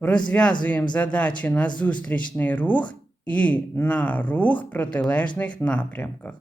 Розв'язуємо задачі на зустрічний рух і на рух протилежних напрямках.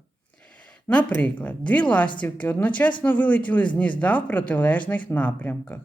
Наприклад, дві ластівки одночасно вилетіли з гнізда в протилежних напрямках.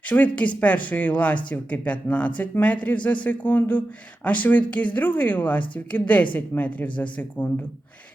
Швидкість першої ластівки 15 метрів за секунду, а швидкість другої ластівки 10 метрів за секунду.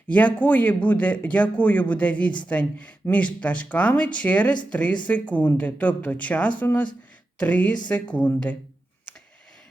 Якою буде, якою буде відстань між пташками через 3 секунди? Тобто час у нас 3 секунди.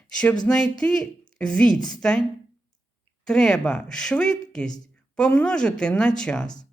Щоб знайти відстань, треба швидкість помножити на час.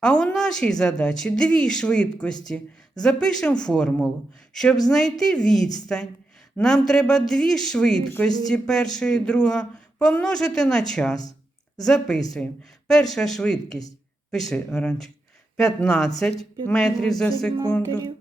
А у нашій задачі дві швидкості. Запишемо формулу. Щоб знайти відстань, нам треба дві швидкості, перша і друга, помножити на час. Записуємо. Перша швидкість, пиши, Оранчик, 15 метрів за секунду.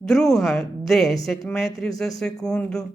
Друга 10 метрів за секунду.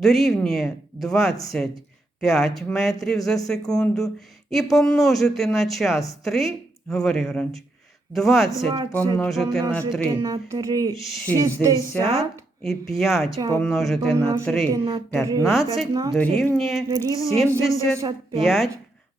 Дорівнює 25 метрів за секунду. І помножити на час 3, говори, Гранч, 20, помножити на 3, на 3 60, і 5 П'ять помножити на 3, на 3, 15, 15, дорівнює дорівнює 75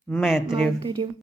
метрів. метрів.